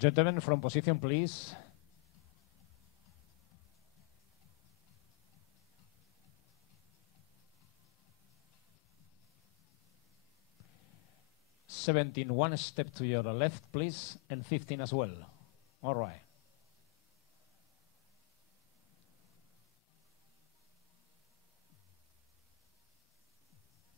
Gentlemen, from position, please. Seventeen, one step to your left, please, and fifteen as well. All right.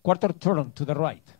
Quarter turn to the right.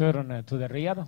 Turn to the rear.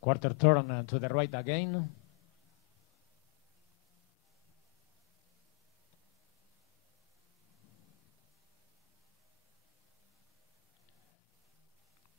Quarter turn to the right again.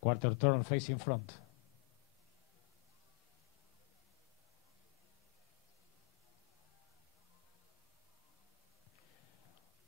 Quarter turn facing front.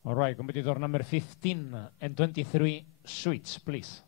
All right, competitor number 15 and 23, switch, please.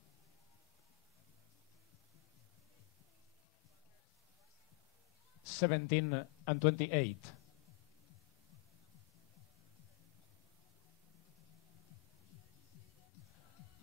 Seventeen and twenty-eight.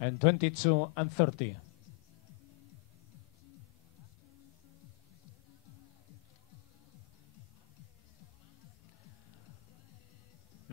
And twenty-two and thirty.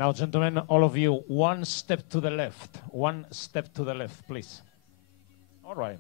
Now, gentlemen, all of you, one step to the left. One step to the left, please. All right.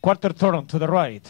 Quarter turn to the right.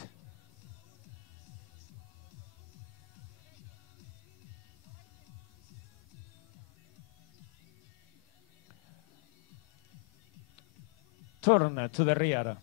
Turn to the rear.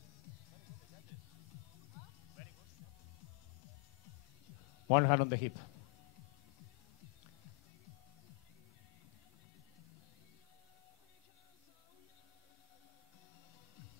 One hand on the hip.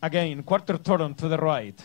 Again, quarter turn to the right.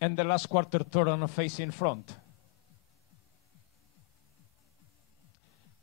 And the last quarter turn facing front.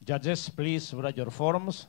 Judges, please write your forms.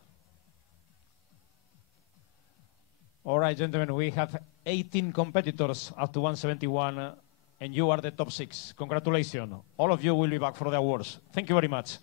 All right, gentlemen, we have 18 competitors up to 171, uh, and you are the top six. Congratulations. All of you will be back for the awards. Thank you very much.